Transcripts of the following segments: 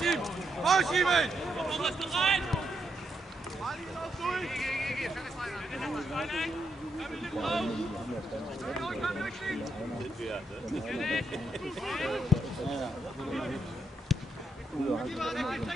Vorschieben! Vorschieben!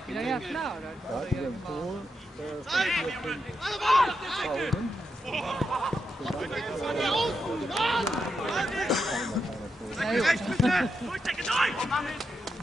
Ja, ja, klar. Kannst du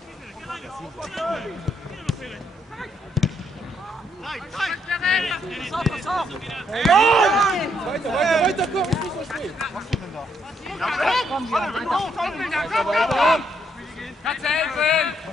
helfen?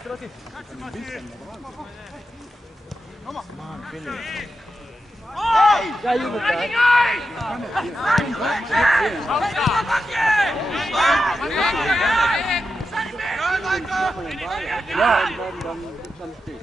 Ja, dann, dann, dann steht.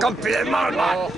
Komm, Philipp, mach mal!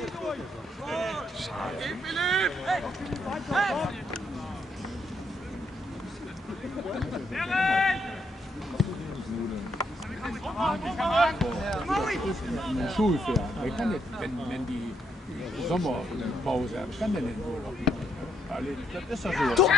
Schulferien. Wer kann nicht, wenn, wenn die Sommerpause haben, kann der nicht in Urlaub machen. Alle- Das ist doch so.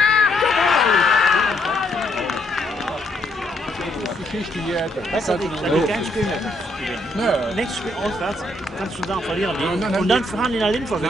Das ist Geschichte hier. Weißt du, ich kann kein Spiel mehr. Nächstes Spiel auswärts, kannst du sagen, verlieren und dann fahren die nach Lindfors.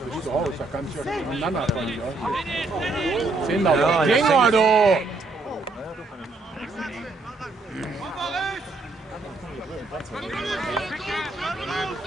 Und dann kriegen die Lindfors. wieder. So sieht aus, da kann ich ja aneinander fallen. Ja. Zehn ja, Dinger, du!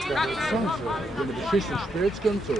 Ja, das ist schon so. Wenn du beschissen spielst, kommst du.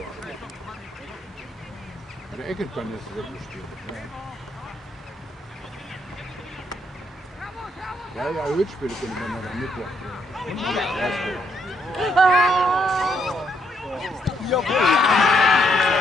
Bei der Ecke kann es wirklich spielen. Ja, ja, ja Hütspiele können wir noch am Mittwoch.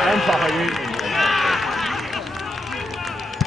Einfacher Gegend.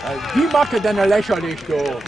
Also, die Macke denn lächerlich, du.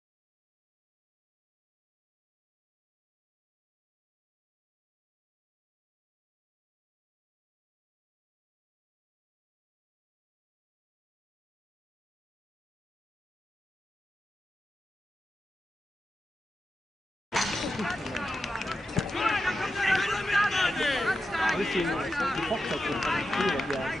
ein bisschen gekocht hat von früher Jahren.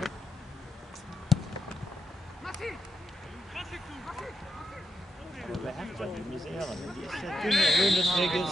Aber wer hat doch die Misere? Die ist ja dünn, Höhnesreges,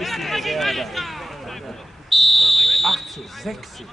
ist die Misere da. 80, 60.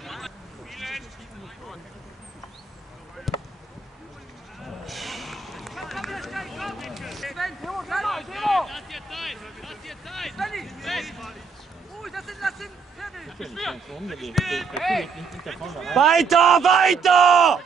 Weiter, weiter!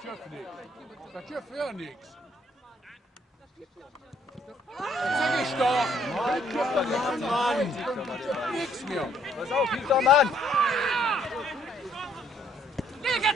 Das hilft ja nichts. Sag ich doch. Mann. Nix mehr. Pass auf, dieser Mann! Nein, nein,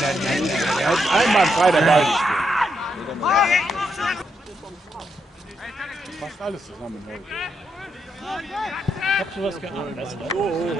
nein, nein, nein. Er hat einmal frei dabei gespielt. Fast alles zusammen heute. Habt ihr was geahnt?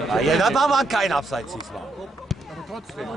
Ah, ja, das war aber kein Abseits diesmal. Aber trotzdem.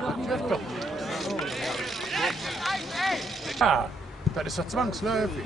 Ja, das ist doch zwangsläufig.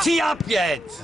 Zieh ab jetzt!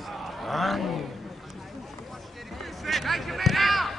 Der hat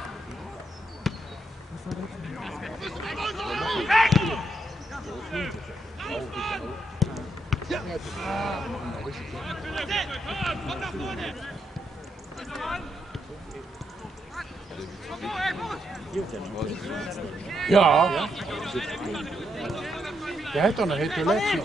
doch noch hätte letzte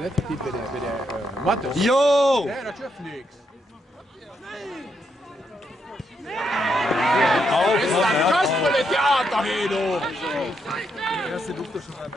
letzte Typ bei der, bei der äh, Mathe. Jo! Ja, das hilft nichts. Auf, Ist das Kasperle kein Theater hier, du! Der erste durfte schon an.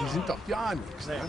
Die sind doch ja nichts. Ne?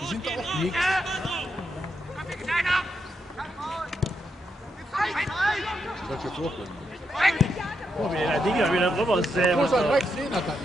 Die sind doch auch nichts. Solche Fluchten. Oh, wie der Dinger wieder drüber säbelt. Großer Dreck sehen das nicht.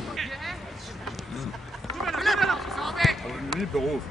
Aber nie Beruf,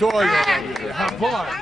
ja, doch. Tor, hervorragend.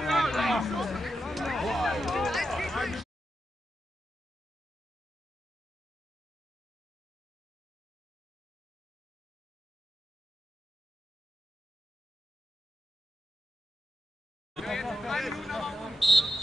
Die da.